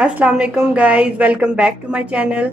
अस्सलाम वालेकुम guys welcome back to my channel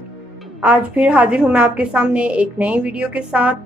आज फिर हाजिर हूँ मैं आपके सामने एक नई वीडियो के साथ।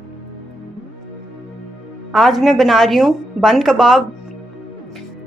आज मैं बना रही हूँ बन कबाब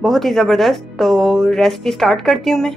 बहुत ही ज़बरदस्त तो रेसिपी स्टार्ट करती हूँ मैं।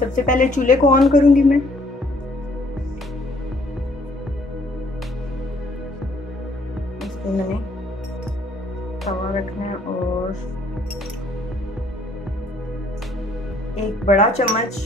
सबसे पहले चूल्हे को ऑन करूँगी मैं। मैंने तवा रखना है और एक बड़ा चम्मच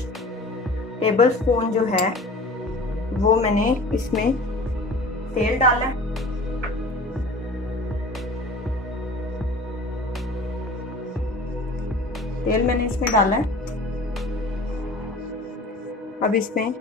टेबल स्पून जो है, वो मैंने इसमें तेल डाला। है तेल मैंने इसमें डाला है। अब इसमें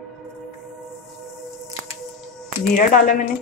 जीरा डाला मैंने।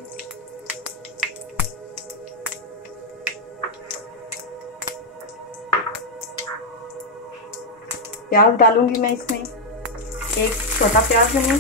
प्याज डालूँगी मैं इसमें। एक छोटा प्याज मैंने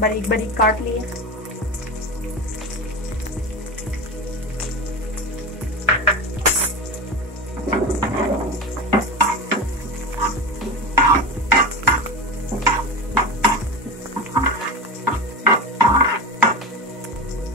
बारीक बारीक काट लिए।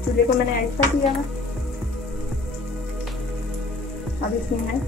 चूल्हे को मैंने ऐसा किया है। अब इसमें मैं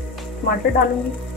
टमाटर डालूँगी।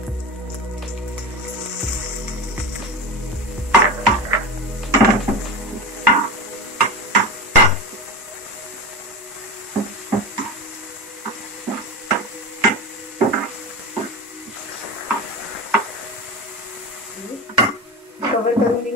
कवर करूँगी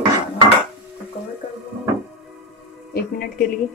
खाना तो कवर कर दूँगी। एक मिनट के लिए।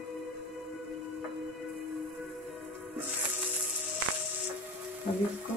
अब इसको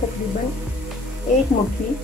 तकरीबन एक मुट्ठी।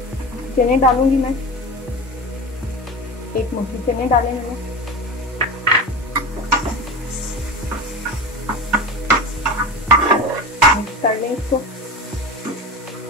चने डालूँगी मैं। एक मुट्ठी चने डाले मैंने कर लें इसको।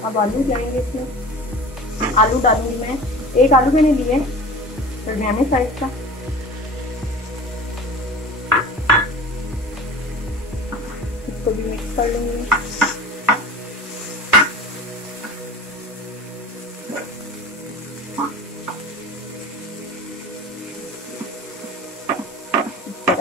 अब आलू जाएँगे इसमें। आलू डालूँगी मैं। एक आलू मैंने लिए दरमियाने साइज़ का। इसको भी मिक्स कर लूँगी।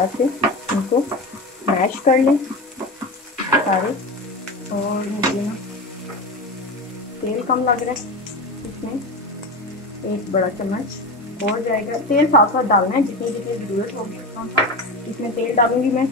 तरह से इनको मैश कर लें सारे। और मुझे ना तेल कम लग रहा है इसमें। एक बड़ा चम्मच और जाएगा। तेल साथ साथ डालना है, जितनी जितनी ज़रूरत होगी उतना इसमें तेल डालूँगी मैं।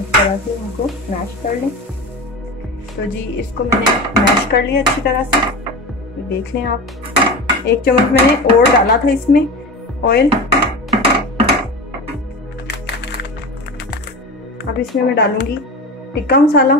इस तरह से इनको मैश कर लें। तो जी, इसको मैंने मैश कर लिया अच्छी तरह से। देख लें आप। एक चम्मच मैंने और डाला था इसमें ऑयल अब इसमें मैं डालूँगी टिक्का मसाला।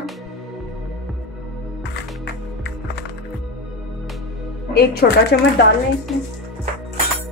एक छोटा चम्मच डाल लें इसमें,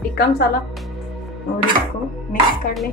टिक्का मसाला। और इसको मिक्स कर लें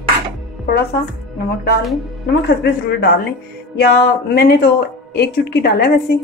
थोड़ा सा नमक डाल लें। नमक हंसपे ज़रूर डाल लें, या मैंने तो एक चुटकी डाला है वैसे,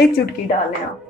एक चुटकी डाल लें आप।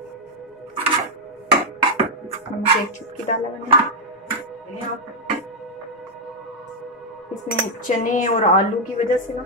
नमक एक चुटकी डाला मैंने। इसमें चने और आलू की वजह से ना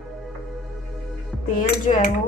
तेल जो है वो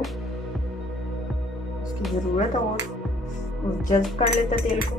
उसकी ज़रूरत है और जज्ब कर लेता तेल को।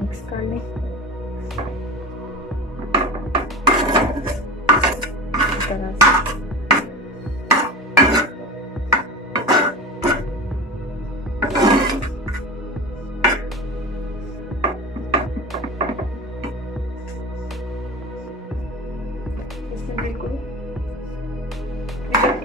मिक्स कर लें।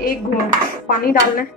एक घूंट पानी डालना है।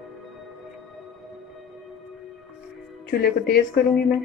चूल्हे को तेज करूँगी मैं।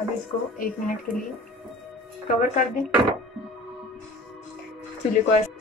अब इसको एक मिनट के लिए कवर कर दें। चूल्हे को ऐसे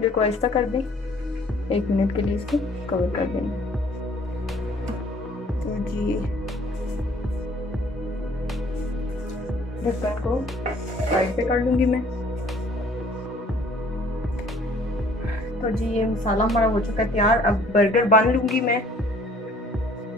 वीडियो को कर दें। एक मिनट के लिए इसको कवर कर देंगे तो जी। ढक्कन को साइड पे कर लूँगी मैं। तो जी, ये मसाला हमारा हो चुका है तैयार। अब बर्गर बन लूँगी मैं।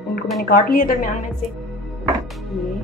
इनको मैंने काट लिया दरमियान में से। ये।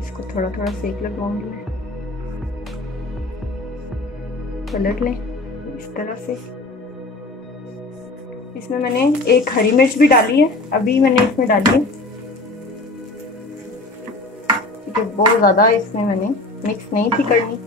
इसको थोड़ा थोड़ा सेक लगवाऊँगी मैं। पलट लें। इस तरह से। इसमें मैंने एक हरी मिर्च भी डाली है। अभी मैंने इसमें डाली है। है बहुत ज़्यादा इसमें मैंने मिक्स नहीं थी करनी।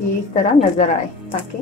ये इस तरह नज़र आए ताकि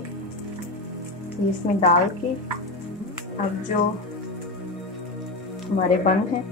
ये इसमें डाल के अब जो हमारे बंद हैं,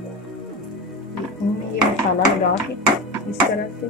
इनमें ये मसाला लगा के इस तरह से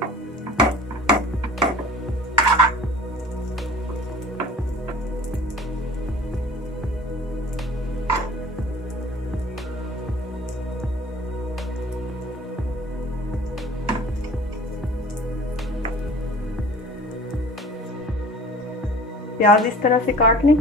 प्याज इस तरह से काट लें।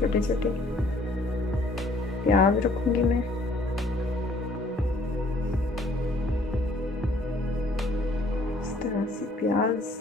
छोटे छोटे। प्याज रखूँगी मैं। इस तरह से प्याज।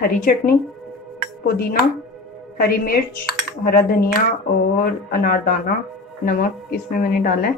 हरी चटनी, पुदीना, हरी मिर्च, हरा धनिया और अनारदाना, नमक इसमें मैंने डाला है।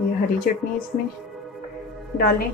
ये हरी चटनी इसमें डालें।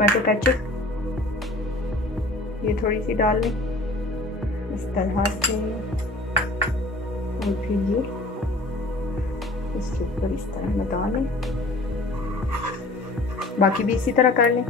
टमाटो केचप ये थोड़ी सी डाल लें। इस तरह से। और फिर ये। इसके ऊपर इस तरह में डालें बाकी भी इसी तरह कर लें।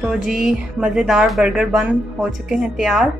तो जी, मज़ेदार बर्गर बन हो चुके हैं तैयार।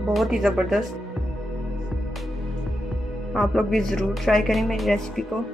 बहुत ही ज़बरदस्त। आप लोग भी ज़रूर ट्राई करें मेरी रेसिपी को।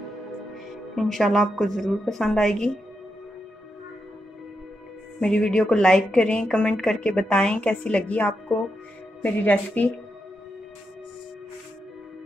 इंशाल्लाह आपको ज़रूर पसंद आएगी। मेरी वीडियो को लाइक करें, कमेंट करके बताएँ कैसी लगी आपको मेरी रेसिपी।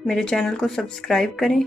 मेरे चैनल को सब्सक्राइब करें,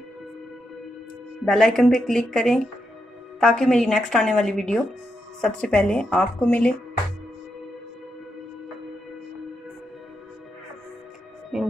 बेल आइकन पे क्लिक करें ताकि मेरी नेक्स्ट आने वाली वीडियो सबसे पहले आपको मिले। इन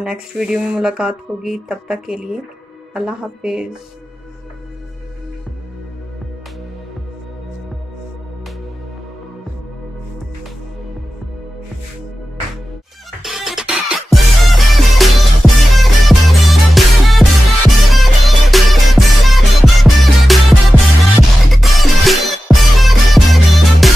नेक्स्ट वीडियो में मुलाकात होगी, तब तक के लिए अल्लाह हाफिज़।